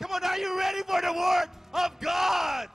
Come on, are you ready for the Word of God?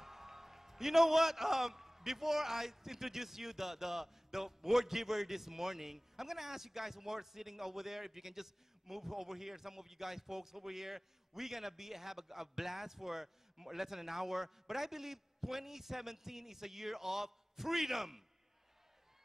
You know what? Um, before I introduce you the, the, the word giver this morning, I'm going to ask you guys who are sitting over there, if you can just move over here. Some of you guys, folks over here, we're going to be have a, a blast for less than an hour. But I believe 2017 is a year of freedom.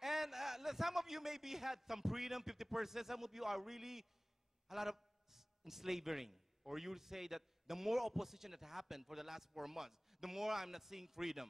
And uh, some of you maybe had some freedom, 50%. Some of you are really a lot of enslaving. Or you say that the more opposition that happened for the last four months, the more I'm not seeing freedom.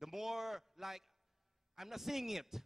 The more like I'm not seeing it.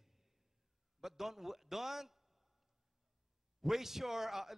But don't don't waste your uh,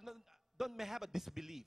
don't have a disbelief.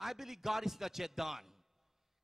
I believe God is not yet done.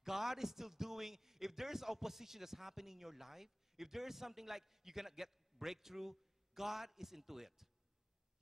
God is still doing. If there's opposition that's happening in your life, if there is something like you cannot get breakthrough, God is into it.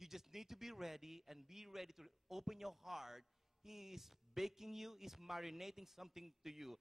You just need to be ready and be ready to open your heart. He is baking you, He's marinating something to you.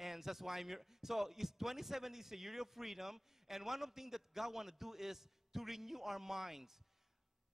And that's why I'm here. So it's 27 is a year of freedom. And one of the things that God want to do is to renew our minds.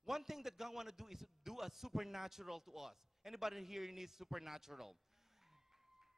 One thing that God want to do is do a supernatural to us. Anybody here needs supernatural?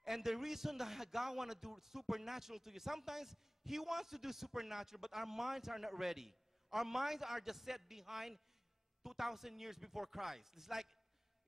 And the reason that God want to do supernatural to you, sometimes He wants to do supernatural, but our minds are not ready. Our minds are just set behind 2,000 years before Christ. It's like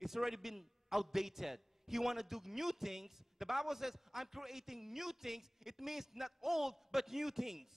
it's already been outdated. He want to do new things. The Bible says, I'm creating new things. It means not old, but new things.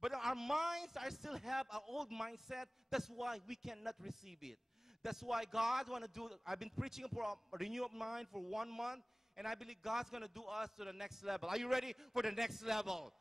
But our minds are still have an old mindset. That's why we cannot receive it. That's why God want to do. I've been preaching for a renew of mind for one month, and I believe God's going to do us to the next level. Are you ready for the next level?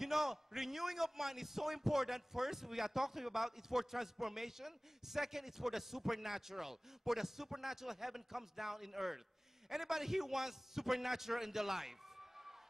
You know, renewing of mind is so important. First, we are talking about it's for transformation. Second, it's for the supernatural. For the supernatural, heaven comes down in earth. Anybody here wants supernatural in their life?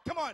Come on.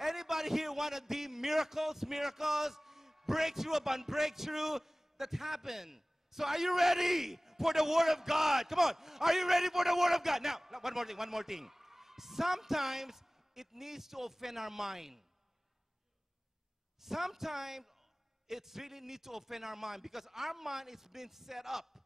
Anybody here want to see miracles, miracles, breakthrough upon breakthrough that happen? So are you ready for the Word of God? Come on. Are you ready for the Word of God? Now, one more thing, one more thing. Sometimes it needs to offend our mind. Sometimes it's really need to offend our mind because our mind is being set up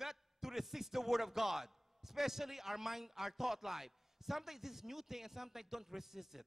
not to resist the word of God, especially our mind, our thought life. Sometimes this new thing and sometimes don't resist it.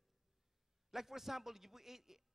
Like for example,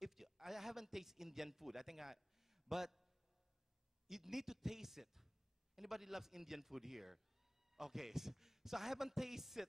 if, you, I haven't tasted Indian food, I think I, but you need to taste it. Anybody loves Indian food here? Okay, so, I haven't tasted, it,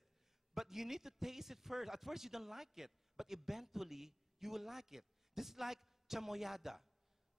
but you need to taste it first. At first you don't like it, but eventually you will like it. Just like chamoyada,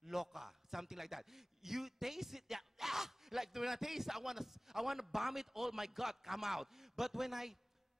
loca, something like that. You taste it, yeah, ah, like when I taste I want to, I want to vomit all my gut come out. But when I,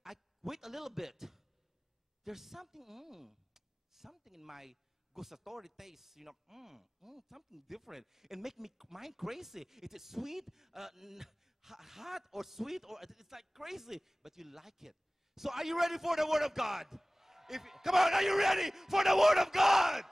I wait a little bit, there's something, mm, something in my gustatory taste, you know, mm, mm, something different. It make me mind crazy. Is it sweet, uh, hot, or sweet, or it's like crazy, but you like it. So are you ready for the Word of God? If, come on, are you ready for the Word of God?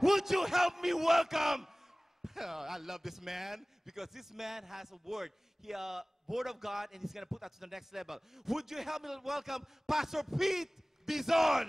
Would you help me welcome? I love this man because this man has a word. He uh, word of God, and he's gonna put that to the next level. Would you help me welcome Pastor Pete Bison?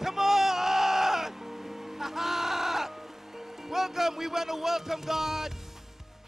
Come on! welcome. We want to welcome God.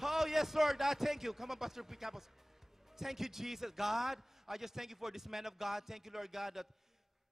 Oh yes, Lord. Uh, thank you. Come on, Pastor Pete. Thank you, Jesus. God, I just thank you for this man of God. Thank you, Lord God, that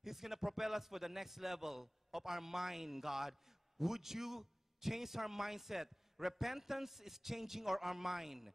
he's going to propel us for the next level of our mind, God. Would you change our mindset? Repentance is changing our, our mind.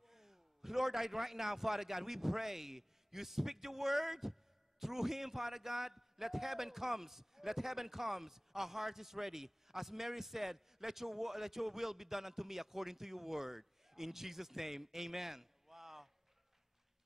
Lord, I right now, Father God, we pray you speak the word through him, Father God. Let heaven comes. Let heaven comes. Our heart is ready. As Mary said, let your, let your will be done unto me according to your word. In Jesus' name, amen. Wow.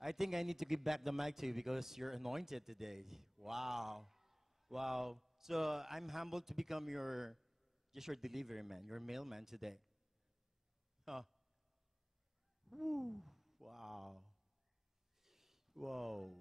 I think I need to give back the mic to you because you're anointed today. Wow. Wow. So I'm humbled to become your just your delivery man, your mailman today. Huh. Woo. Wow. Whoa.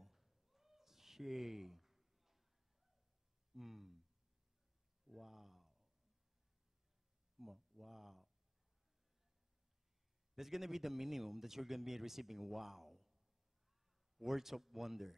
Gee. Mm. Wow. Wow. That's going to be the minimum that you're going to be receiving. Wow. Words of wonder.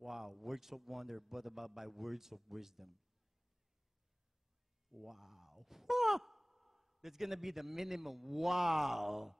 Wow. Words of wonder, but about by words of wisdom. Wow. That's going to be the minimum. Wow.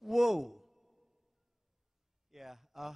Whoa. Yeah. Uh,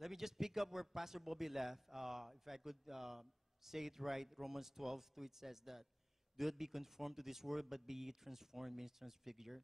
let me just pick up where Pastor Bobby left. Uh, if I could um, say it right, Romans 12, 2, it says that, do not be conformed to this world, but be transformed, means transfigure.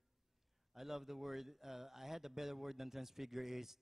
I love the word. Uh, I had a better word than transfigure is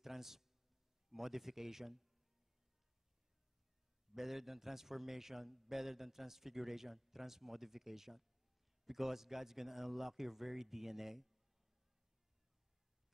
transmodification. Better than transformation, better than transfiguration, transmodification. Because God's going to unlock your very DNA.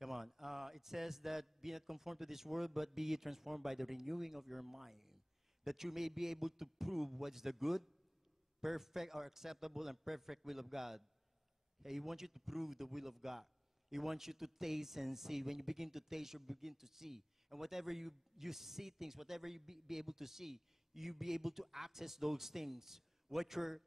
Come on. Uh, it says that be not conformed to this world, but be transformed by the renewing of your mind, that you may be able to prove what's the good, perfect, or acceptable and perfect will of God. He wants you to prove the will of God. He wants you to taste and see. When you begin to taste, you begin to see. And whatever you, you see things, whatever you be, be able to see, you be able to access those things. What you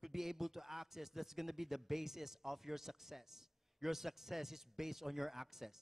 could be able to access, that's going to be the basis of your success. Your success is based on your access.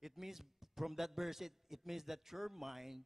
It means, from that verse, it, it means that your mind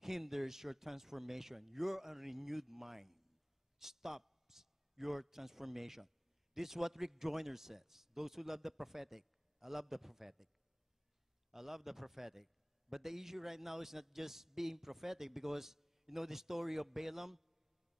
hinders your transformation. Your unrenewed mind stops your transformation. This is what Rick Joyner says. Those who love the prophetic, I love the prophetic. I love the prophetic. But the issue right now is not just being prophetic because you know the story of Balaam?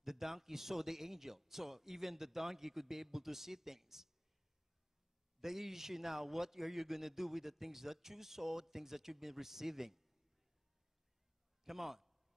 The donkey saw the angel. So even the donkey could be able to see things. The issue now, what are you going to do with the things that you saw, things that you've been receiving? Come on.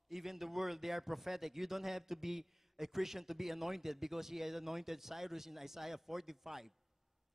Even the world, they are prophetic. You don't have to be a Christian to be anointed because he had anointed Cyrus in Isaiah 45.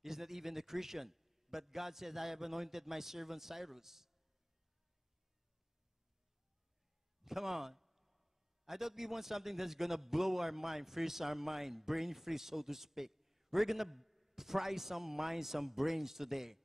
He's not even a Christian. But God says, I have anointed my servant Cyrus. Come on. I thought we want something that's going to blow our mind, freeze our mind, brain freeze, so to speak. We're going to fry some minds, some brains today.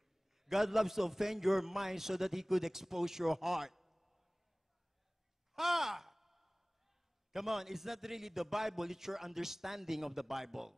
God loves to offend your mind so that He could expose your heart. Ha! Come on, it's not really the Bible, it's your understanding of the Bible.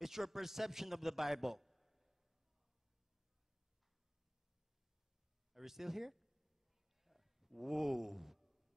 It's your perception of the Bible. Are we still here? Whoa.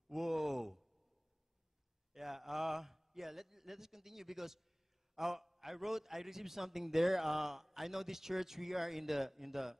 Whoa. Yeah, uh, yeah, let, let us continue because uh, I wrote, I received something there. Uh, I know this church, we are in the, in the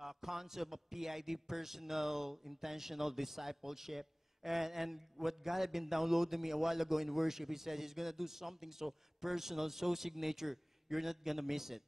uh, concept of PID, personal, intentional discipleship. And, and what God had been downloading me a while ago in worship, He says He's going to do something so personal, so signature, you're not going to miss it.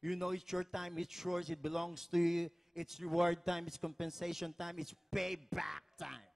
You know it's your time, it's yours, it belongs to you. It's reward time, it's compensation time, it's payback time.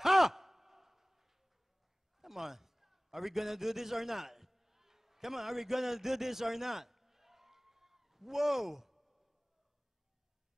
Ha! Come on. Are we going to do this or not? Come on, are we going to do this or not? Whoa!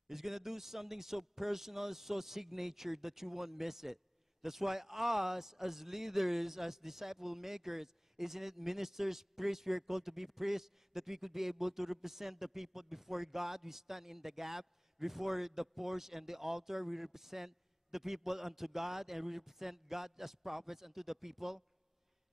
He's going to do something so personal, so signature that you won't miss it. That's why us, as leaders, as disciple makers, isn't it ministers, priests, we are called to be priests, that we could be able to represent the people before God. We stand in the gap before the porch and the altar. We represent the people unto God, and we represent God as prophets unto the people.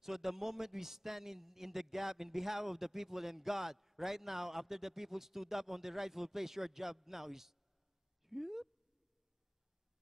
So the moment we stand in, in the gap in behalf of the people and God, right now, after the people stood up on the rightful place, your job now is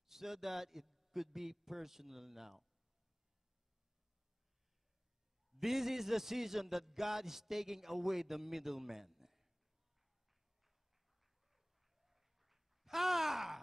so that it could be personal now. This is the season that God is taking away the middleman. Ha!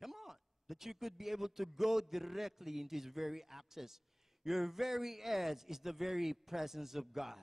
Come on. That you could be able to go directly into His very access. Your very edge is the very presence of God.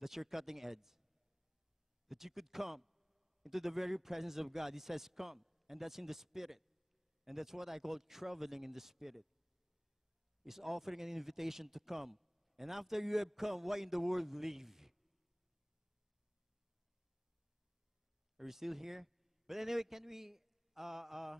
That's your cutting edge. That you could come into the very presence of God. He says, Come. And that's in the Spirit. And that's what I call traveling in the Spirit. He's offering an invitation to come. And after you have come, why in the world leave? Are you still here? But anyway, can we, uh, uh,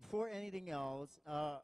before anything else, uh,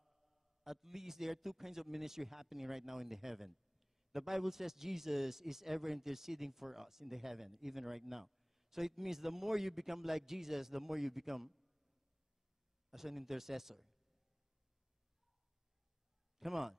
at least there are two kinds of ministry happening right now in the heaven. The Bible says Jesus is ever interceding for us in the heaven, even right now. So it means the more you become like Jesus, the more you become as an intercessor. Come on.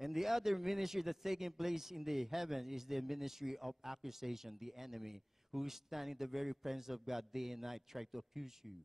And the other ministry that's taking place in the heaven is the ministry of accusation, the enemy who is standing in the very presence of God day and night trying to accuse you.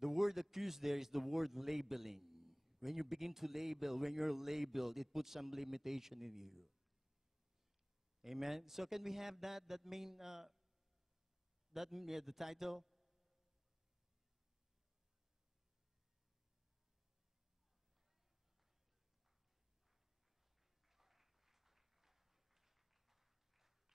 The word accuse there is the word labeling. When you begin to label, when you're labeled, it puts some limitation in you. Amen. So can we have that that main uh, that m- yeah, the title?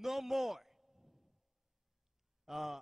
No more. Uh,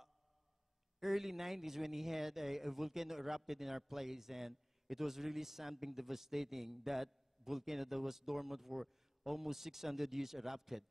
early 90s when he had a, a volcano erupted in our place and it was really something devastating that volcano that was dormant for almost 600 years erupted.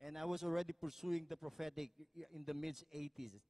And i was already pursuing the prophetic in the mid 80s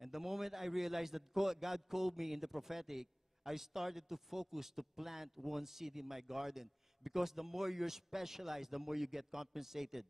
and the moment i realized that god called me in the prophetic i started to focus to plant one seed in my garden because the more you're specialized the more you get compensated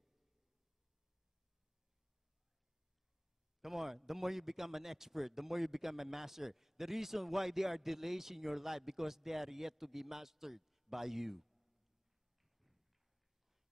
Come on. The more you become an expert, the more you become a master. The reason why there are delays in your life because they are yet to be mastered by you.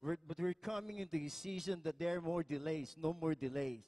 We're, but we're coming into a season that there are more delays, no more delays.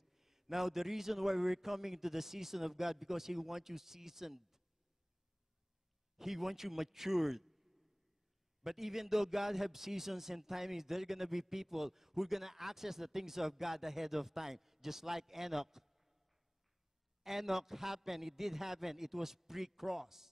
Now, the reason why we're coming into the season of God because He wants you seasoned. He wants you matured. But even though God have seasons and timings, there are going to be people who are going to access the things of God ahead of time, just like Enoch. Enoch happened. It did happen. It was pre-cross.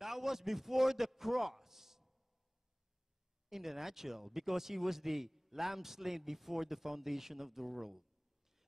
That was before the cross in the natural because he was the lamb slain before the foundation of the world.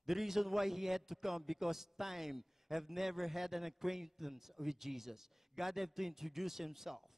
The reason why he had to come because time have never had an acquaintance with Jesus. God had to introduce himself.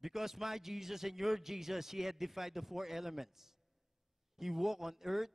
Because my Jesus and your Jesus, he had defied the four elements. He walked on earth,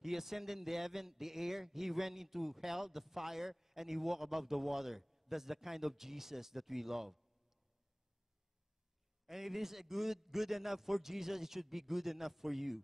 he ascended in the heaven, the air, he went into hell, the fire, and he walked above the water. That's the kind of Jesus that we love. And if it's a good good enough for Jesus, it should be good enough for you.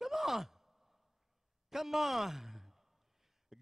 Come on. Come on.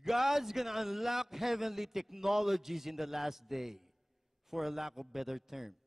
God's going to unlock heavenly technologies in the last day, for a lack of better terms.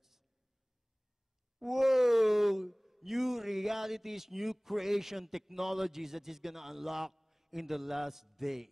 Whoa! New realities, new creation technologies that He's going to unlock in the last days.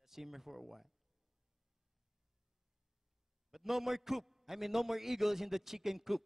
Let's simmer for a while. But no more coop. I mean, no more eagles in the chicken coop.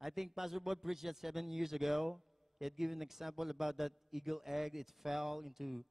I think Pastor Boy preached that seven years ago. He had given an example about that eagle egg. It fell into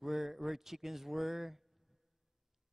where, where chickens were.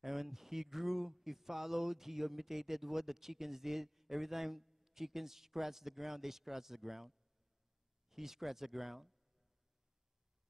And when he grew, he followed, he imitated what the chickens did. Every time chickens scratch the ground, they scratch the ground. He scratched the ground.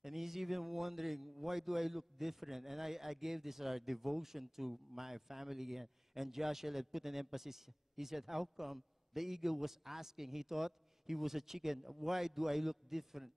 And he's even wondering, why do I look different? And I, I gave this uh, devotion to my family, and, and Joshua had put an emphasis. He said, How come the eagle was asking? He thought he was a chicken. Why do I look different?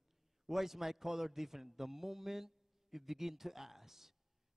Why is my color different? The moment you begin to ask,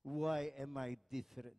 Why am I different?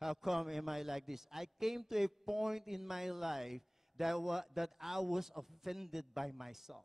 How come am I like this? I came to a point in my life that, wa- that I was offended by myself.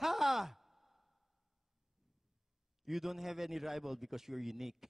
Ha! You don't have any rival because you're unique.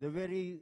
The very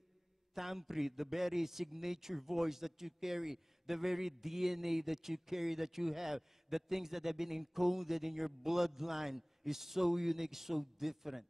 the very signature voice that you carry, the very DNA that you carry, that you have, the things that have been encoded in your bloodline is so unique, so different.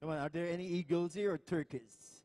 Come on, are there any eagles here or turkeys?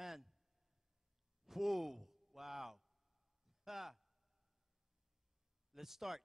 Amen. Whoa. Wow. Ha. Let's start.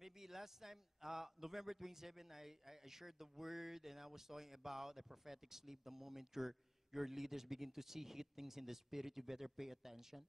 Maybe last time, uh, November 27, I, I, I shared the word and I was talking about the prophetic sleep. The moment your, your leaders begin to see hit things in the spirit, you better pay attention.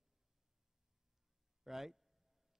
Right?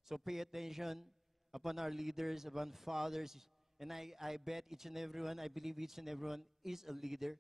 So pay attention upon our leaders, upon fathers. And I, I bet each and everyone, I believe each and everyone is a leader.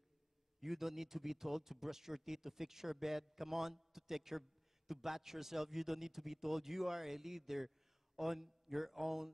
You don't need to be told to brush your teeth, to fix your bed. Come on, to take your, to batch yourself. You don't need to be told you are a leader on your own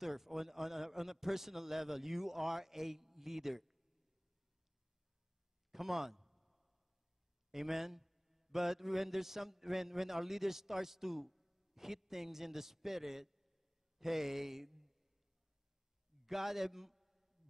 turf, on, on, a, on a personal level. You are a leader. Come on. Amen. But when there's some when when our leader starts to hit things in the spirit, hey, God have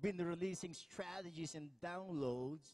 been releasing strategies and downloads.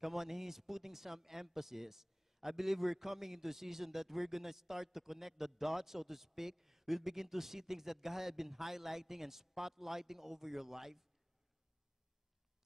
Come on, He's putting some emphasis. I believe we're coming into a season that we're going to start to connect the dots, so to speak. We'll begin to see things that God has been highlighting and spotlighting over your life.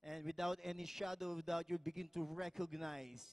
And without any shadow of doubt, you'll begin to recognize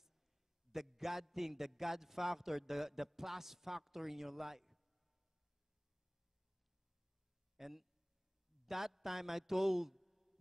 the God thing, the God factor, the, the plus factor in your life. And that time I told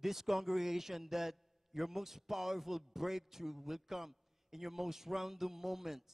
this congregation that your most powerful breakthrough will come in your most random moments.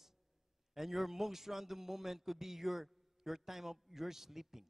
And your most random moment could be your, your time of your sleeping.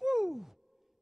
Woo!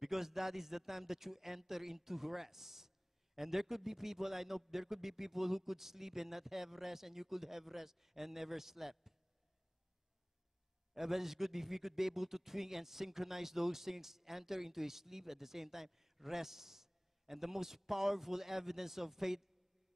Because that is the time that you enter into rest. And there could be people, I know, there could be people who could sleep and not have rest, and you could have rest and never slept. Uh, but it's good if we could be able to twin and synchronize those things, enter into his sleep at the same time, rest. And the most powerful evidence of faith,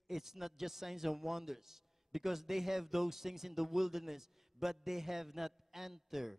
it's not just signs and wonders, because they have those things in the wilderness, but they have not entered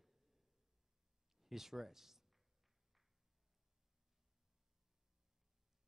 his rest.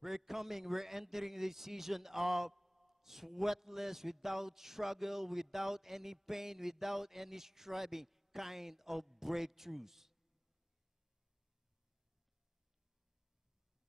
We're coming, we're entering the season of sweatless, without struggle, without any pain, without any striving kind of breakthroughs.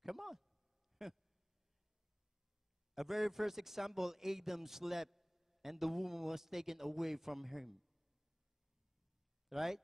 Come on. A very first example Adam slept and the woman was taken away from him. Right?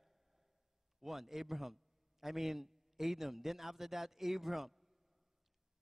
One, Abraham. I mean, Adam. Then after that, Abraham.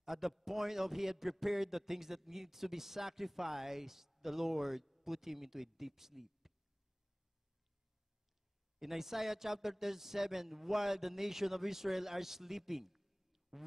At the point of he had prepared the things that needs to be sacrificed, the Lord put him into a deep sleep. In Isaiah chapter 37, while the nation of Israel are sleeping,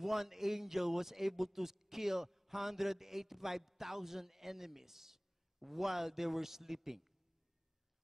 one angel was able to kill 185,000 enemies while they were sleeping.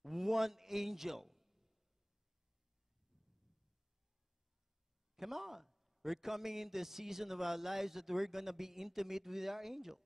One angel. Come on. We're coming into a season of our lives that we're going to be intimate with our angels.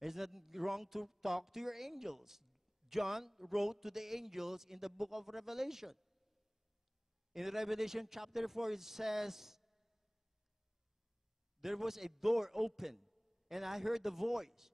It's not wrong to talk to your angels. John wrote to the angels in the book of Revelation. In Revelation chapter 4, it says, There was a door open, and I heard the voice.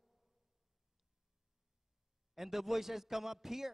And the voice says, Come up here.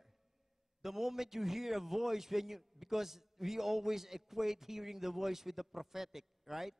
The moment you hear a voice, when you because we always equate hearing the voice with the prophetic, right?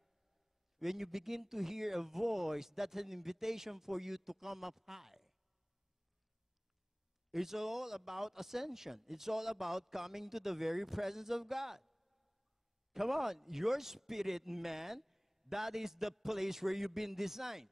When you begin to hear a voice, that's an invitation for you to come up high. It's all about ascension. It's all about coming to the very presence of God. Come on, your spirit man, that is the place where you've been designed.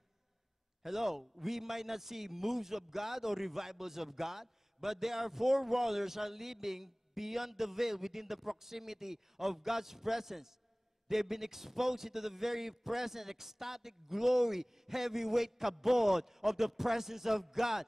Hello, we might not see moves of God or revivals of God, but there are forerunners are living beyond the veil, within the proximity of God's presence. They've been exposed to the very present, ecstatic glory, heavyweight kabod of the presence of God.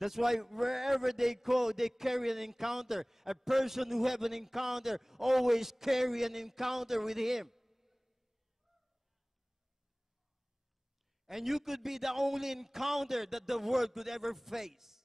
That's why wherever they go, they carry an encounter. A person who have an encounter always carry an encounter with him. And you could be the only encounter that the world could ever face.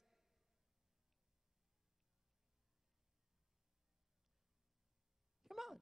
Come on.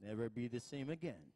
Never be the same again.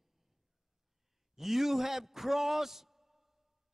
You have crossed,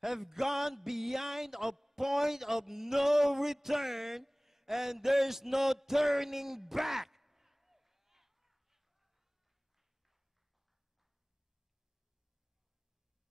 have gone beyond a point of no return, and there's no turning back.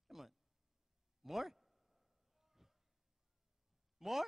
Come on. More? More?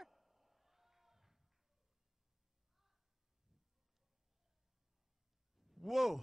Whoa.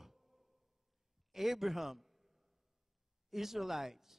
Abraham, Israelites,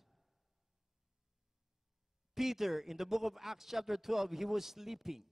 Peter, in the book of Acts, chapter 12, he was sleeping.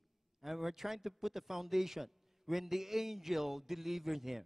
And we're trying to put the foundation when the angel delivered him.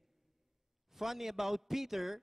Funny about Peter,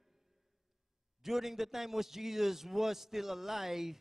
during the time was Jesus was still alive,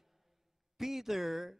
Peter,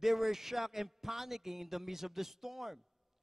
they were shocked and panicking in the midst of the storm.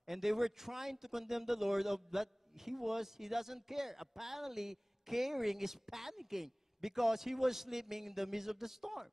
And they were trying to condemn the Lord of that he was, he doesn't care. Apparently, caring is panicking because he was sleeping in the midst of the storm.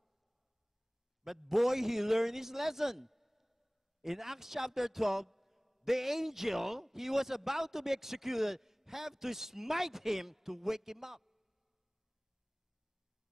But boy, he learned his lesson. In Acts chapter 12, the angel, he was about to be executed, have to smite him to wake him up.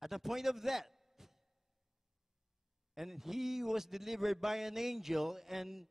At the point of death. And he was delivered by an angel, and,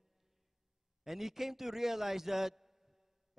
and he came to realize that,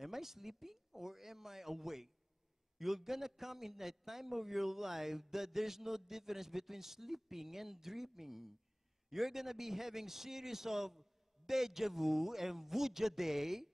am I sleeping or am I awake? You're gonna come in a time of your life that there's no difference between sleeping and dreaming. You're gonna be having series of deja vu and vuja day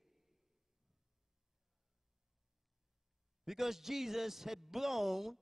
because Jesus had blown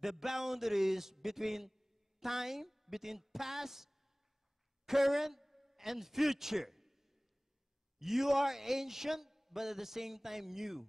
the boundaries between time, between past, current, and future. You are ancient, but at the same time new.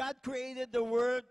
God created the world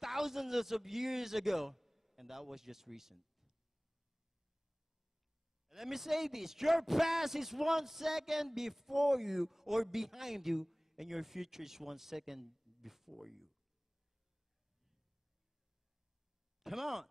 thousands of years ago, and that was just recent. Let me say this your past is one second before you or behind you, and your future is one second before you. Come on.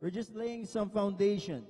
We're just laying some foundation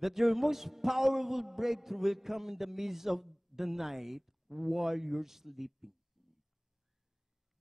that your most powerful breakthrough will come in the midst of the night while you're sleeping.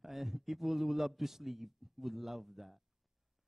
And people who love to sleep would love that.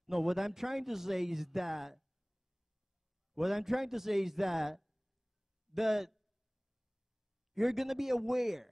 No, what I'm trying to say is that what I'm trying to say is that that you're going to be aware.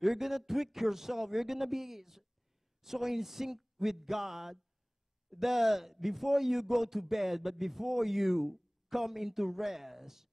You're going to tweak yourself. You're going to be so in sync with God the before you go to bed, but before you come into rest,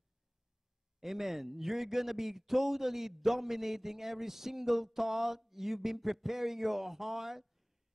amen, you're going to be totally dominating every single thought. You've been preparing your heart.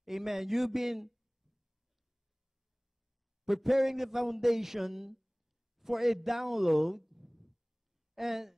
Amen. You've been preparing the foundation for a download. And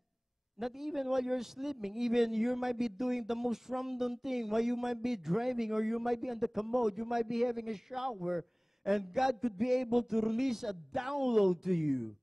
not even while you're sleeping, even you might be doing the most random thing while you might be driving or you might be on the commode, you might be having a shower, and God could be able to release a download to you.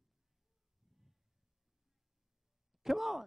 Come on.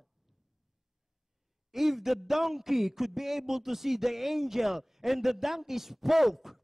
If the donkey could be able to see the angel and the donkey spoke,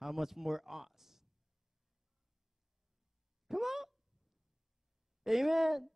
how much more us? Come on. Amen.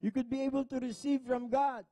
You could be able to receive from God.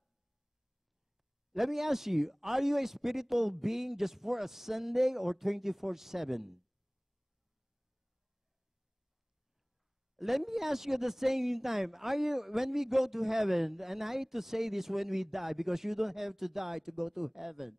Let me ask you, are you a spiritual being just for a Sunday or 24 7? Let me ask you at the same time, are you, when we go to heaven, and I hate to say this when we die, because you don't have to die to go to heaven.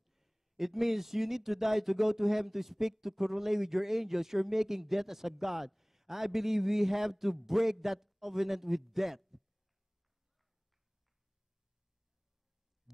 It means you need to die to go to heaven to speak, to correlate with your angels. You're making death as a God. I believe we have to break that covenant with death.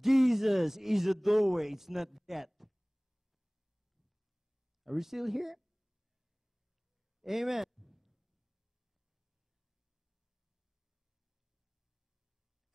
Jesus is the doorway, it's not death. Are we still here? Amen.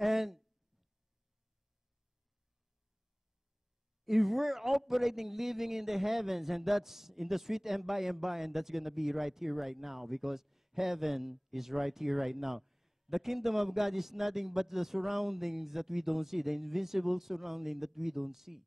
And if we're operating, living in the heavens, and that's in the sweet and by and by, and that's going to be right here, right now, because heaven is right here, right now. The kingdom of God is nothing but the surroundings that we don't see, the invisible surrounding that we don't see.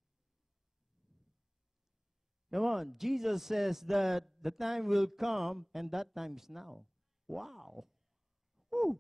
Come on, Jesus says that the time will come, and that time is now. Wow. Woo.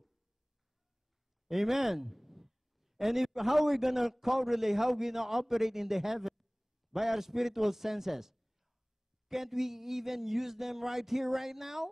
Amen. And if, how we're going to correlate, how we're going to operate in the heaven by our spiritual senses. Can't we even use them right here, right now?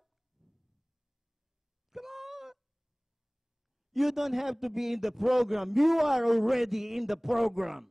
You don't have to be in the program. You are already in the program.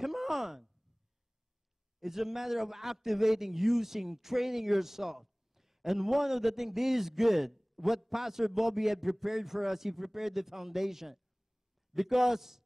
Come on. It's a matter of activating, using, training yourself. And one of the things, this is good. What Pastor Bobby had prepared for us, he prepared the foundation. Because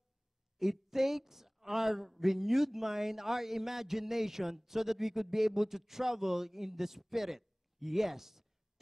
it takes our renewed mind, our imagination, so that we could be able to travel in the spirit. Yes,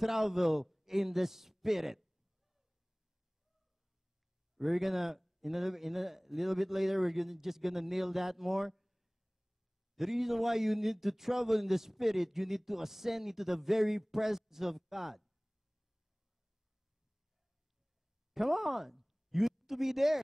travel in the spirit. We're gonna in a, in a little bit later. We're gonna just gonna nail that more. The reason why you need to travel in the spirit, you need to ascend into the very presence of God. Come on, you need to be there.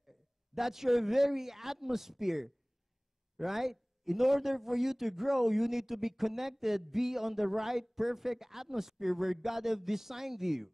That's your very atmosphere, right? In order for you to grow, you need to be connected, be on the right, perfect atmosphere where God has designed you.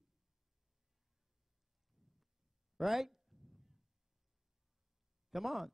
Right? Come on.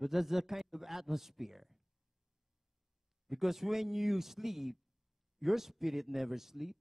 But that's the kind of atmosphere. Because when you sleep, your spirit never sleep.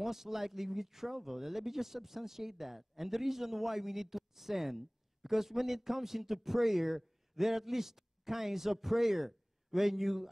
Most likely we travel. Let me just substantiate that. And the reason why we need to ascend, because when it comes into prayer, there are at least kinds of prayer when you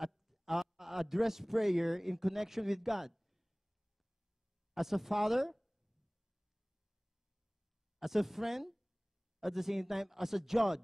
uh, address prayer in connection with God. As a father, as a friend, at the same time as a judge.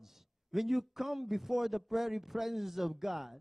When you come before the very presence of God,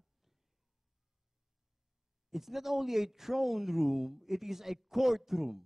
it's not only a throne room, it is a courtroom.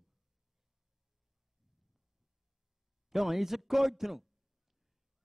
Come on, it's a courtroom.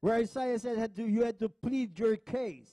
Where Isaiah said had to, you had to plead your case.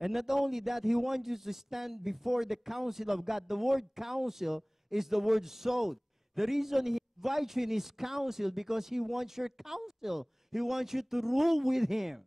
And not only that, he wants you to stand before the council of God. The word council is the word sod. The reason he invites you in his council because he wants your counsel. He wants you to rule with him.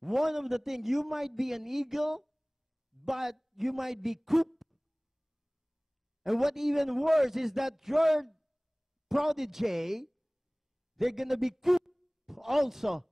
One of the things, you might be an eagle, but you might be coop. And what even worse is that your protege, they're going to be coop also.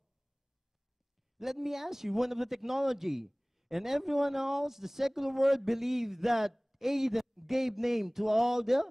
Let me ask you, one of the technology, and everyone else, the secular world believes that Adam gave name to all the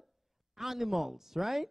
animals, right?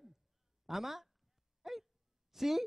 Ama? Right? See?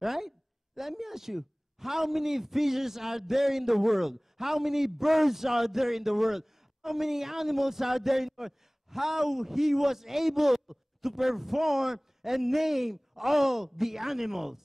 Right? Let me ask you, how many fishes are there in the world? How many birds are there in the world? How many animals are there in the world? How he was able to perform and name all the animals.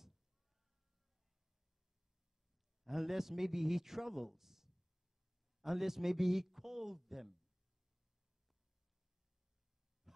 Unless maybe he travels. Unless maybe he called them.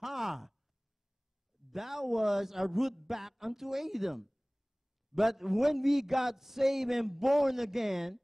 Ha! That was a root back unto Adam. But when we got saved and born again,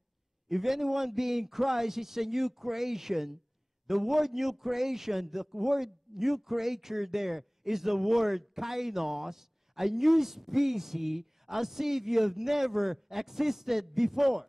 if anyone be in Christ, it's a new creation. The word new creation, the word new creature there is the word kainos, a new species, as if you have never existed before.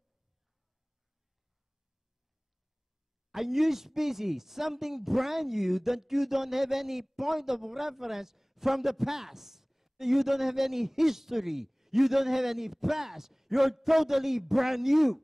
A new species, something brand new that you don't have any point of reference from the past. You don't have any history. You don't have any past. You're totally brand new.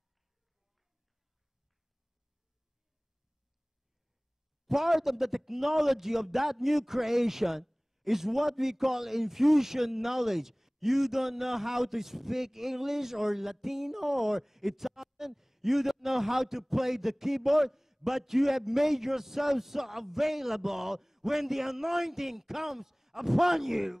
Part of the technology of that new creation is what we call infusion knowledge. You don't know how to speak English or Latino or Italian. You don't know how to play the keyboard, but you have made yourself so available when the anointing comes upon you.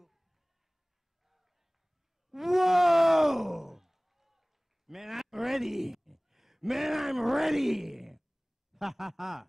Whoa! Man, I'm ready. Man, I'm ready. Ha ha ha.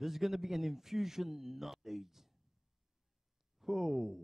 There's going to be an infusion knowledge. Oh.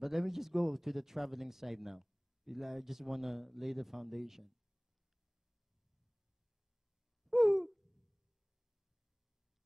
But let me just go to the traveling side now. I just want to lay the foundation. Woo.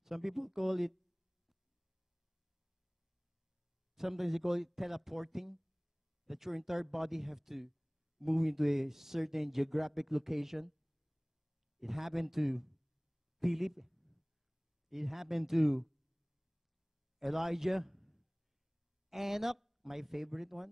Some people call it, sometimes they call it teleporting that your entire body have to move into a certain geographic location. It happened to Philip. It happened to Elijah. Enoch, my favorite one.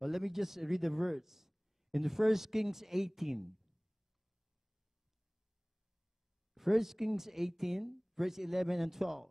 Well, let me just read the verse. In the First Kings 18. First Kings 18, verse 11 and 12.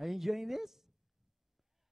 Are you enjoying this?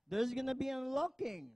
There's going to be unlocking.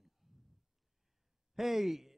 Hey,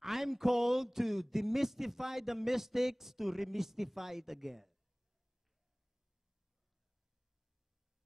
I'm called to demystify the mystics to remystify it again.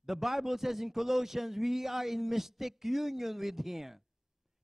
The Bible says in Colossians, we are in mystic union with Him.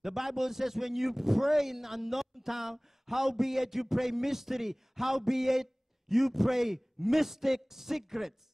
The Bible says when you pray in unknown tongue, howbeit you pray mystery, howbeit you pray mystic secrets.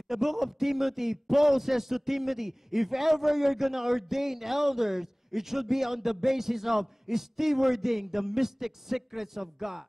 In the book of Timothy, Paul says to Timothy, if ever you're going to ordain elders, it should be on the basis of stewarding the mystic secrets of God.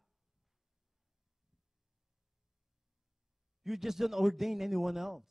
You just don't ordain anyone else.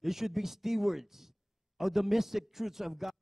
They should be stewards of the mystic truths of God.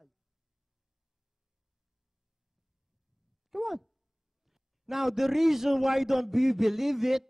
Come on. Now, the reason why don't we believe it,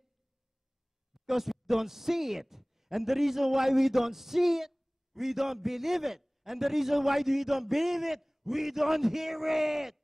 because we don't see it. And the reason why we don't see it, we don't believe it. And the reason why we don't believe it, we don't hear it.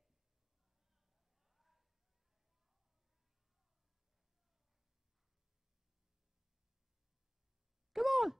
Come on.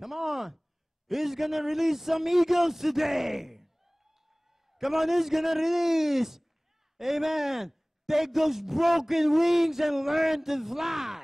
Come on. He's going to release some eagles today. Come on, he's going to release. Amen. Take those broken wings and learn to fly.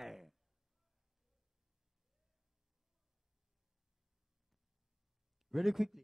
Very quickly.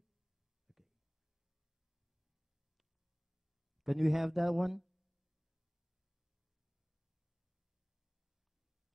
Okay. Can you have that one?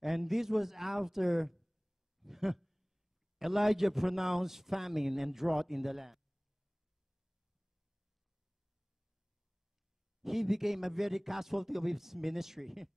And this was after Elijah pronounced famine and drought in the land. He became a very casualty of his ministry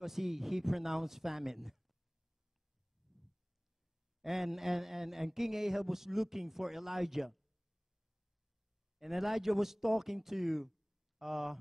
because he, he pronounced famine. And, and, and, and King Ahab was looking for Elijah. And Elijah was talking to, uh,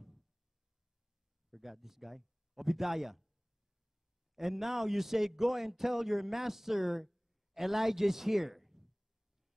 forgot this guy, Obadiah. And now you say, Go and tell your master Elijah is here.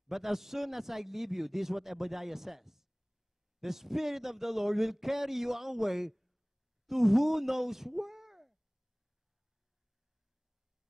But as soon as I leave you, this is what Obadiah says the Spirit of the Lord will carry you away to who knows where.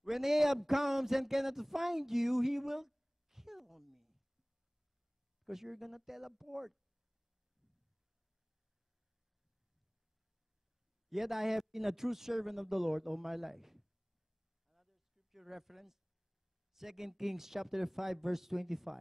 When Ahab comes and cannot find you, he will kill me. Because you're going to teleport. Yet I have been a true servant of the Lord all my life. Another scripture reference, 2 Kings chapter 5, verse 25.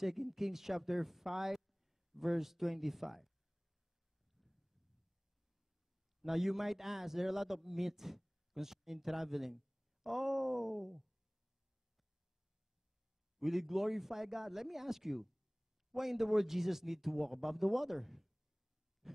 Second Kings chapter 5, verse 25. Now you might ask, there are a lot of myths concerning traveling. Oh, will it glorify God? Let me ask you, why in the world Jesus need to walk above the water?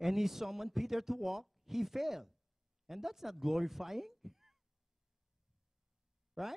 and he summoned Peter to walk, he failed. And that's not glorifying. Right?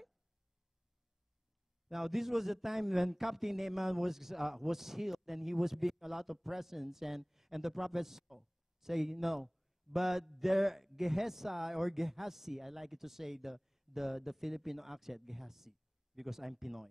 Now, this was the time when Captain Naaman was, uh, was healed and he was being a lot of presents, and, and the prophet saw, say, no. But there, Gehazi or Gehazi, I like it to say the, the, the Filipino accent, Gehazi, because I'm Pinoy.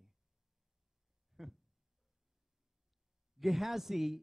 Gehazi,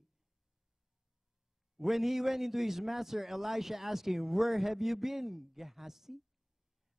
when he went into his master, Elisha asked him, Where have you been, Gehazi?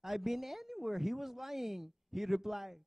I've been anywhere. He was lying. He replied,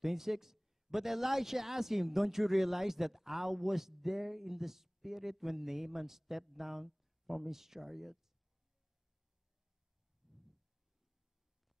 26. But Elisha asked him, Don't you realize that I was there in the spirit when Naaman stepped down from his chariot?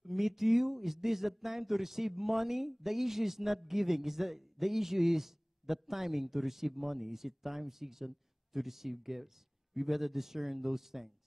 Meet you? Is this the time to receive money? The issue is not giving. Is the, the issue is the timing to receive money. Is it time season to receive gifts? We better discern those things.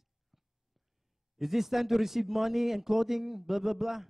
Is this time to receive money and clothing? Blah, blah, blah.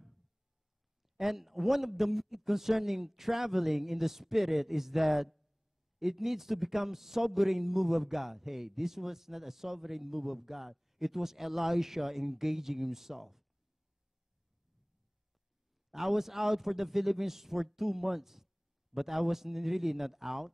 And one of the concerning traveling in the spirit is that it needs to become sovereign move of God. Hey, this was not a sovereign move of God. It was Elisha engaging himself. I was out for the Philippines for two months, but I was really not out.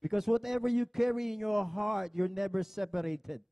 Because whatever you carry in your heart, you're never separated.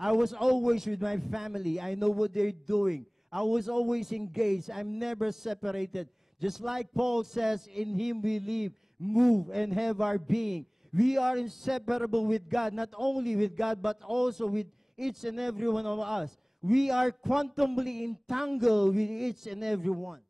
I was always with my family. I know what they're doing. I was always engaged. I'm never separated. Just like Paul says, in him we live, move, and have our being. We are inseparable with God, not only with God, but also with each and every one of us. We are quantumly entangled with each and every one.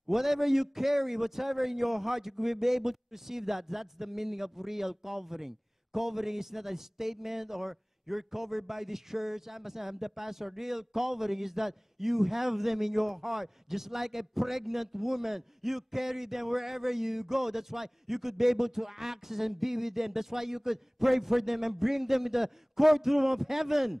Whatever you carry, whatever in your heart, you will be able to receive that. That's the meaning of real covering. Covering is not a statement or you're covered by this church. I'm, I'm the pastor. Real covering is that you have them in your heart, just like a pregnant woman. You carry them wherever you go. That's why you could be able to access and be with them. That's why you could pray for them and bring them in the courtroom of heaven.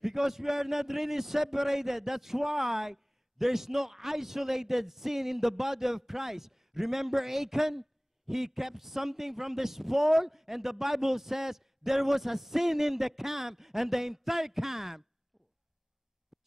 Because we are not really separated. That's why there's no isolated sin in the body of Christ. Remember Achan? He kept something from the spoil, and the Bible says there was a sin in the camp, and the entire camp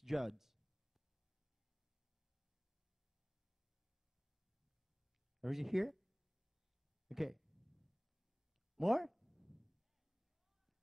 judged. Are you here? Okay. More?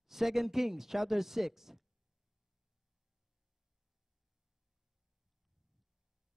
Second Kings chapter 6.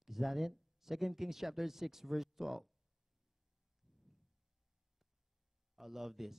Is that it? Second Kings chapter 6, verse 12. I love this.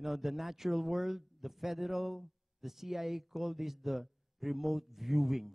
You know, the natural world, the federal, the CIA call this the remote viewing,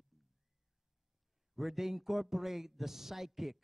where they incorporate the psychic,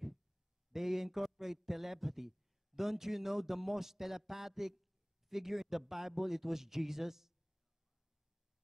they incorporate telepathy. Don't you know the most telepathic figure in the Bible? It was Jesus.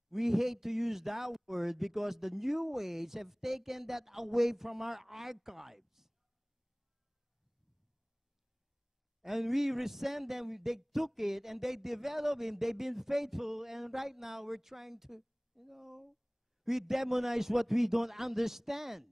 We hate to use that word because the New Age have taken that away from our archives. And we resent them. They took it and they developed it. They've been faithful. And right now we're trying to, you know, we demonize what we don't understand.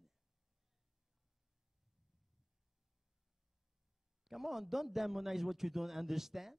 Come on, don't demonize what you don't understand.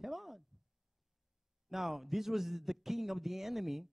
Come on. Now, this was the king of the enemy.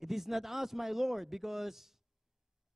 It is not us, my Lord, because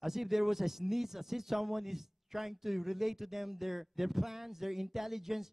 as if there was a sneeze, as if someone is trying to relate to them their, their plans, their intelligence.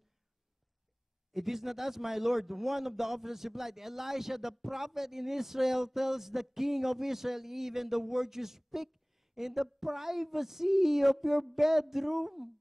It is not us, my Lord. One of the officers replied, Elisha, the prophet in Israel, tells the king of Israel, even the words you speak in the privacy of your bedroom.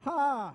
Ha!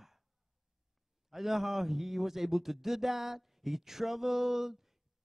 I don't know how he was able to do that. He traveled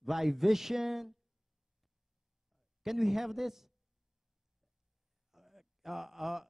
by vision. Can we have this? Uh, uh,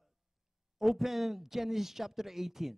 open Genesis chapter 18.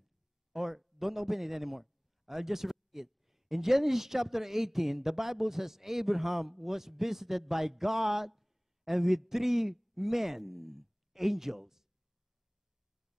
Or don't open it anymore. I'll just read it. In Genesis chapter 18, the Bible says Abraham was visited by God and with three men, angels.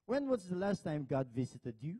When was the last time God visited you?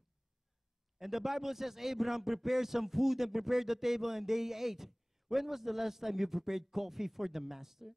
And the Bible says Abraham prepared some food and prepared the table and they ate. When was the last time you prepared coffee for the master?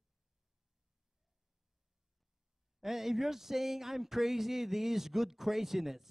And if you're saying I'm crazy, this is good craziness.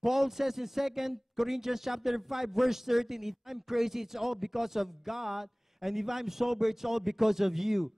Paul says in 2 Corinthians chapter 5 verse 13, if I'm crazy, it's all because of God. And if I'm sober, it's all because of you.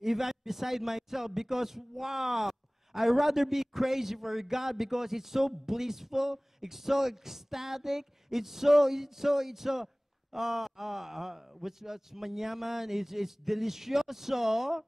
If I'm beside myself, because wow, I'd rather be crazy for God because it's so blissful, it's so ecstatic, it's so, it's so, it's so, uh, uh, uh, what's, what's manyaman, it's, it's delicioso.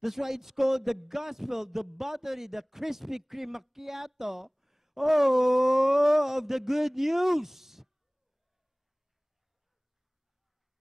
That's why it's called the gospel, the buttery, the crispy cream macchiato. Oh, of the good news.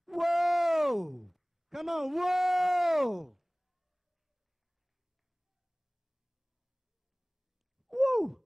Whoa! Come on, whoa! Whoa!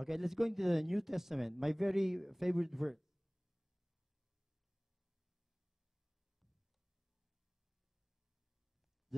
Okay, let's go into the New Testament. My very favorite verse.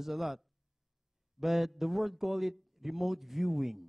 There's a lot. But the world call it remote viewing.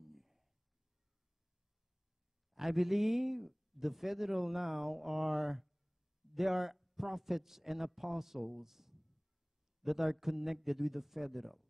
I believe the federal now are there are prophets and apostles that are connected with the federals.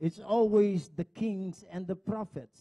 It's always the kings and the prophets.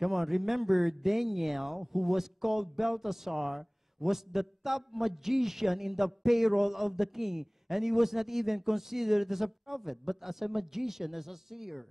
Come on, remember Daniel, who was called Belteshazzar, was the top magician in the payroll of the king. And he was not even considered as a prophet, but as a magician, as a seer.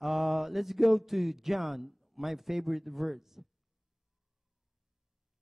Uh, let's go to John, my favorite verse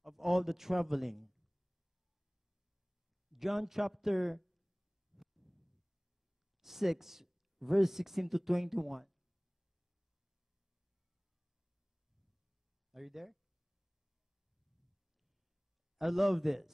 of all the traveling. John chapter 6, verse 16 to 21. Are you there? I love this.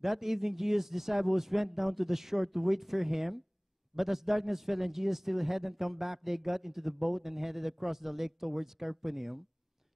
That evening, Jesus' disciples went down to the shore to wait for him. But as darkness fell and Jesus still hadn't come back, they got into the boat and headed across the lake towards Capernaum.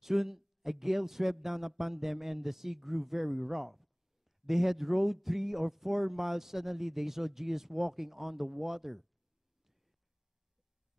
Soon a gale swept down upon them, and the sea grew very rough. They had rowed three or four miles. Suddenly, they saw Jesus walking on the water.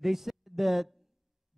They said that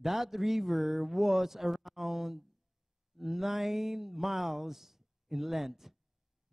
that river was around nine miles in length.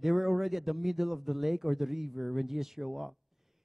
They were already at the middle of the lake or the river when Jesus showed up.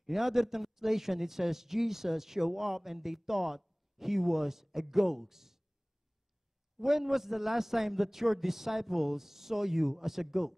In other translation, it says Jesus showed up and they thought he was a ghost. When was the last time that your disciples saw you as a ghost?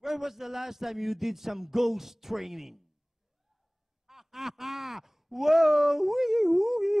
When was the last time you did some ghost training? Whoa, wee, wee, wee,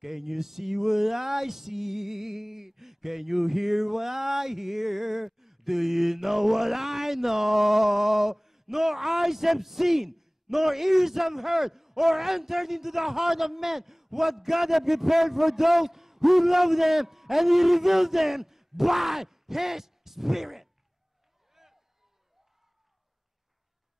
Can you see what I see? Can you hear what I hear? Do you know what I know? Nor eyes have seen, nor ears have heard, or entered into the heart of man what God had prepared for those who love them, and He revealed them by His Spirit.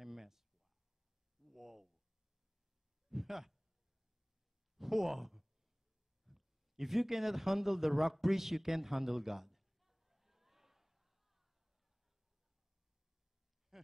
I messed. Whoa. Whoa. If you cannot handle the rock priest, you can't handle God.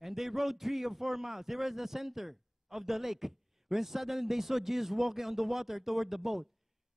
and they rode three or four miles. They were at the center of the lake when suddenly they saw Jesus walking on the water toward the boat.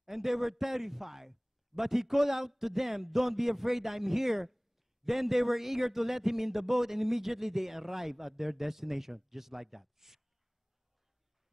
And they were terrified. But he called out to them, Don't be afraid, I'm here. Then they were eager to let him in the boat, and immediately they arrived at their destination, just like that.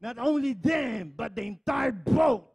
Not only them, but the entire boat.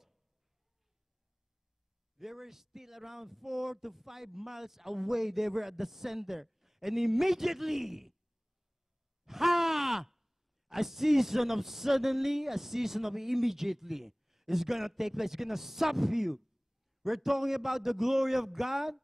They were still around four to five miles away. They were at the center. And immediately, ha! A season of suddenly, a season of immediately is going to take place. It's going to sup you. We're talking about the glory of God.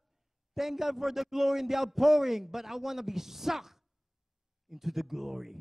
Thank God for the glory and the outpouring, but I want to be sucked into the glory.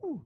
Whew.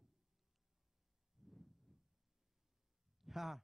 Ha.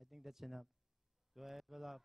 I think that's enough. Go ahead, Valap.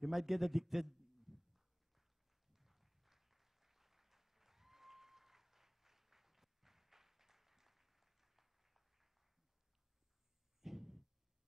You might get addicted.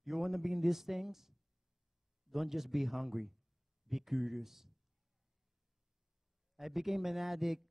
You want to be in these things? Don't just be hungry, be curious. I became an addict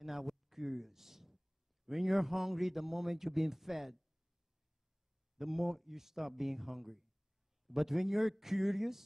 and I was curious. When you're hungry, the moment you're being fed, the more you stop being hungry. But when you're curious,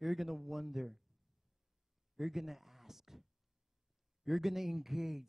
you're going to wonder. You're going to ask. You're going to engage.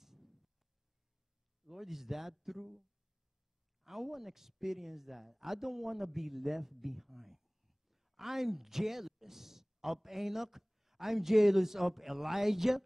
Lord, is that true? I want to experience that. I don't want to be left behind. I'm jealous of Enoch. I'm jealous of Elijah.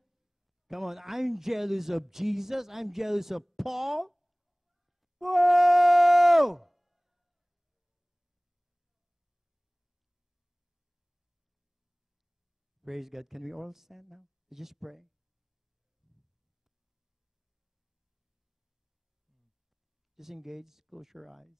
Come on, I'm jealous of Jesus. I'm jealous of Paul. Whoa! Praise God. Can we all stand now? Just pray. Just engage, close your eyes.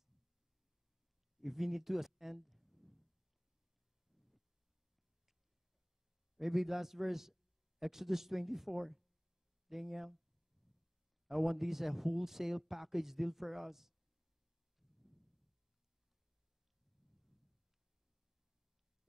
If you need to ascend, maybe last verse, Exodus 24. Daniel, I want this a wholesale package deal for us.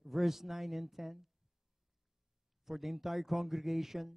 Verse 9 and 10. For the entire congregation,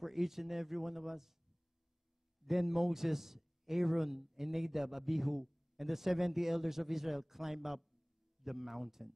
for each and every one of us. Then Moses Aaron and Nadab, Abihu, and the 70 elders of Israel climb up the mountain.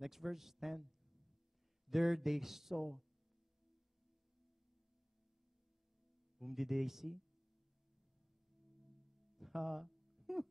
Next verse 10. There they saw. Whom did they see? Uh,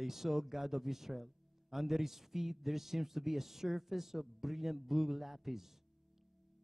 They saw God of Israel. Under his feet there seems to be a surface of brilliant blue lapis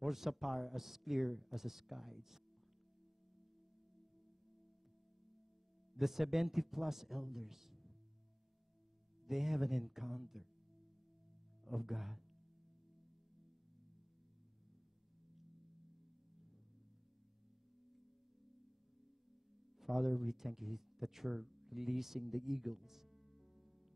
or sapphire as clear as the skies. The 70 plus elders, they have an encounter of God. Father, we thank you that you're releasing the eagles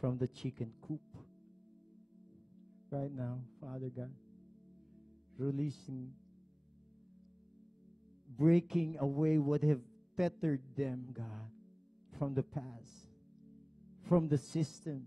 from the chicken coop right now, Father God. Releasing, breaking away what have fettered them, God, from the past, from the system,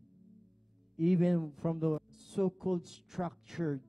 even from the so called structured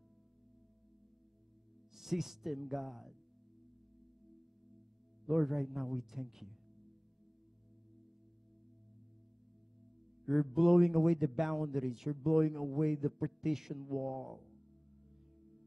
system, God. Lord, right now we thank you. You're blowing away the boundaries. You're blowing away the partition wall.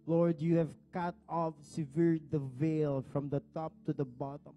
Lord, you have cut off, severed the veil from the top to the bottom.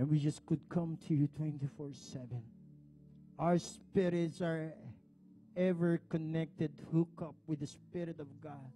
And we just could come to you 24 7. Our spirits are ever connected, hook up with the Spirit of God.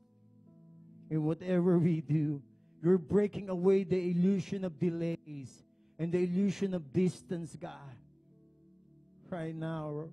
In whatever we do, you're breaking away the illusion of delays and the illusion of distance, God right now.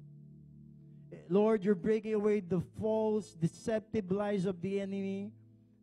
Lord, you're breaking away the false, deceptive lies of the enemy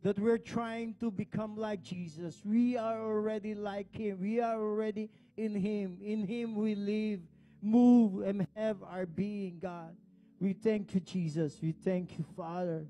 that we're trying to become like Jesus. We are already like Him. We are already in Him. In Him we live, move, and have our being, God. We thank you, Jesus. We thank you, Father.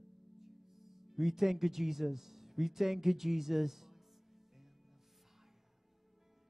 We thank you, Jesus. We thank you, Jesus.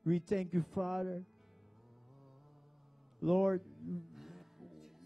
We thank you, Father. Lord,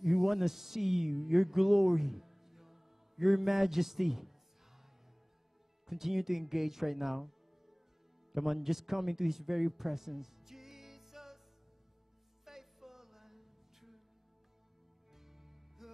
we want to see you, your glory, your majesty. Continue to engage right now. Come on, just come into his very presence. Jesus, faithful and true. Who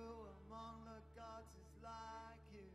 among the gods is like you?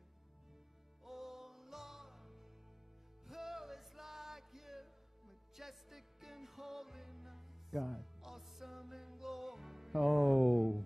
Oh Lord, who is like you? Majestic in holiness, God. awesome in glory. Oh,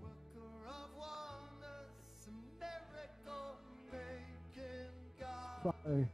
wonders, miracle making God. Father.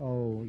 Oh,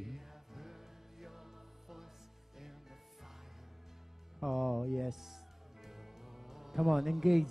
oh, yes. Come on, engage.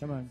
Come on.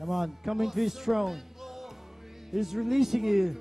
Come on, come into his throne. He's releasing you.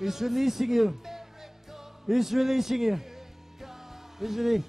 He's releasing you. He's releasing you. He's releasing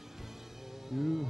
you.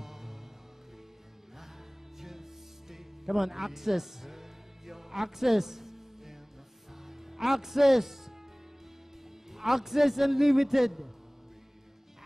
Come on, access. Access. Access. Access unlimited.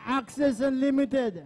Access unlimited.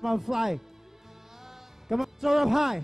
Come on, fly. Come on, soar up high.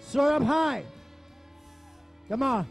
Soar up high. Come on.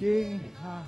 high.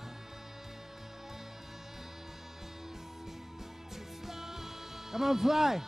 Come on, fly.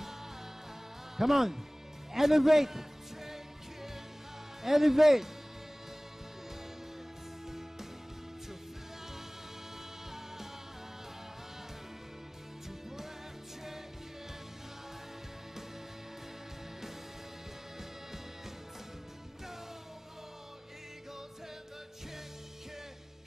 Come on. Elevate. Elevate.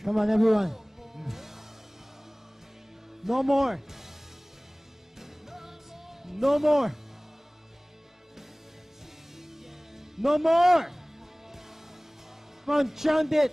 Come on, everyone. No more. No more. No more. Come on, chant it.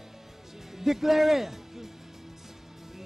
Declare it.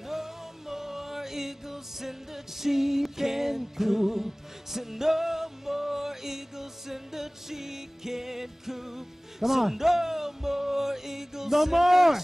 No more eagles in the chicken coop. So no more eagles in the chicken coop. Come on. no more eagles No more.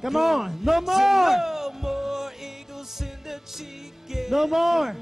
Come on. No more. no more eagles in the chicken No more.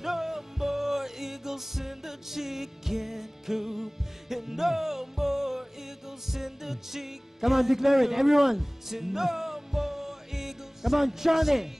No more eagles in the chicken coop. And no more eagles in the chicken Come on, declare it, everyone. No more eagles Come on, in the chicken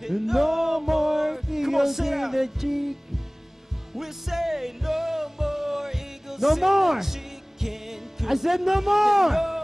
coop. No more Come on, in the cheek. We say no more eagles No more. the chicken coop. I said. No more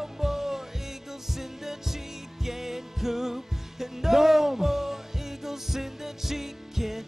coop. And no, No. more eagles in the chicken.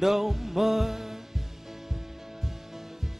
No more.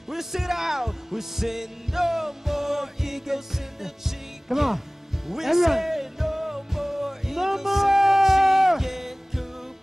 We sit out. We say no more eagles in the chicken. Come on. We Everyone. say no more eagles No in the chicken coop.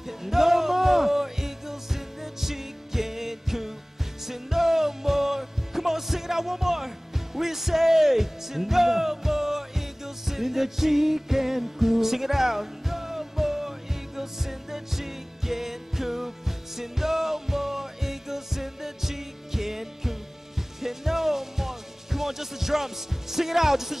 And No no, more. more eagles in the chicken coop. Say no more. Come on, sing it out one more. We say, say no more eagles in, In the chicken coop. Sing it out. No more eagles in the chicken coop. Say no more eagles in the chicken coop. And no more. Come on, just the drums. Sing it out, just the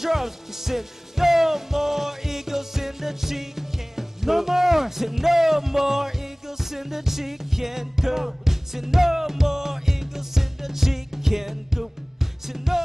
drums. Sing. No more eagles in the chicken coop. No more. Say no more eagles in the chicken coop. Say no more eagles in the chicken coop. Say no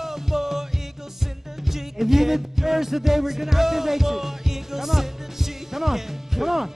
If you did prayers today, we're going to activate you. Come on. in the chicken Come on. Come on.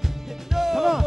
Come on.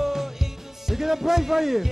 We're going to pray for you.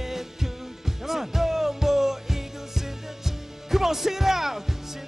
Come on. no more eagles in the chi- Come on, sing it out.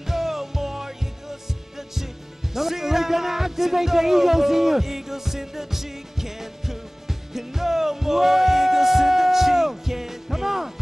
No more eagles in the chicken. No, Sing it we're gonna activate the no eagles in more you. Eagles in the chicken coop. And no more eagles in the chicken Come on.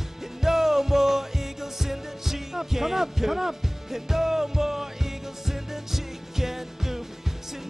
No more eagles in the chicken come up, come up. No more eagles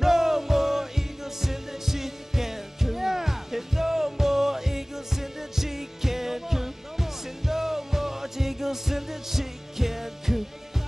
no more eagles in the chicken coop. Yeah. And no more eagles in the chicken coop. Say no more eagles in the chicken coop.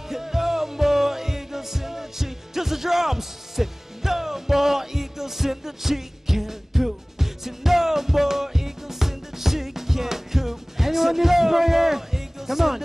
And no more eagles in the chicken. Just the drums. Say no more eagles in the chicken coop. Say no more eagles in the chicken coop. Anyone needs no prayer? Come on.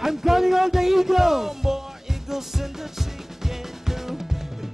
I'm calling all the eagles. no more eagles in the chicken.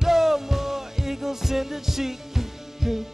No more eagles in the chicken coop.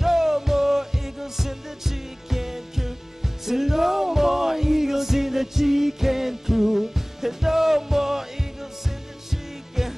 No more eagles in the chicken coop. So No more eagles in the chicken coop. No more eagles in the chicken.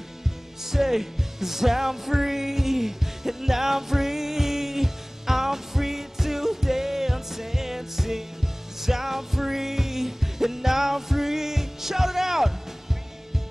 Say, cause I'm free, and I'm free. I'm free to dance and sing. Cause I'm free, and I'm free. Shout it out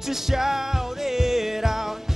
to shout it out.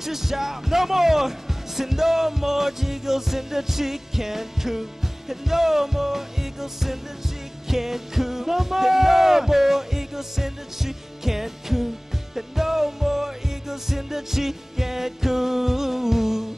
Just shout no more. Say no more eagles in the chicken coop. And no more eagles in the chicken coop. No And more. no more eagles in the chicken coop. And no more eagles in the chicken coop.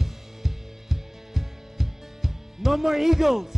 No more eagles.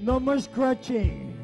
No more scratching.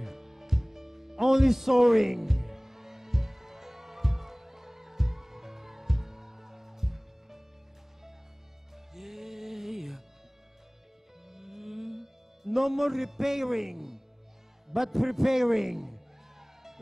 Only soaring. No more repairing, but preparing.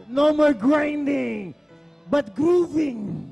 No more grinding, but grooving.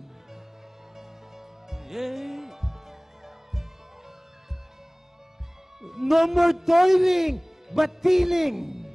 No more toiling, but feeling.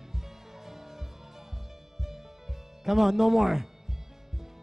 Come on, no more.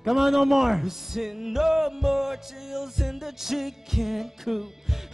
Come on, no more. We say no more eagles in the chicken coop.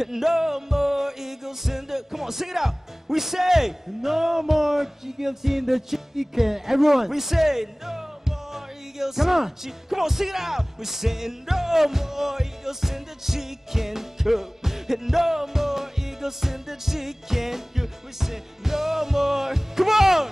No more eagles in the. Come on, sing it out. We say, No more chickens in the chicken. Everyone. we say no more eagles Come in on. the chicken. Come on, sing it out. We say no more eagles in the chicken coop. No more eagles in the chicken coop. We say no more. Come on.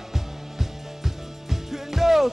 No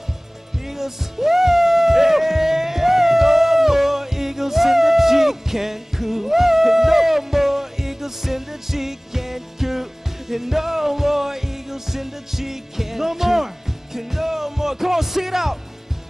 eagles. Yeah. No more eagles in the chicken coop. No more eagles in the chicken coop. And no more eagles in the chicken No more. No more. Come on, sing it out.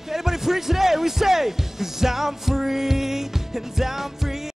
Anybody free today? We say, cause I'm free and I'm free.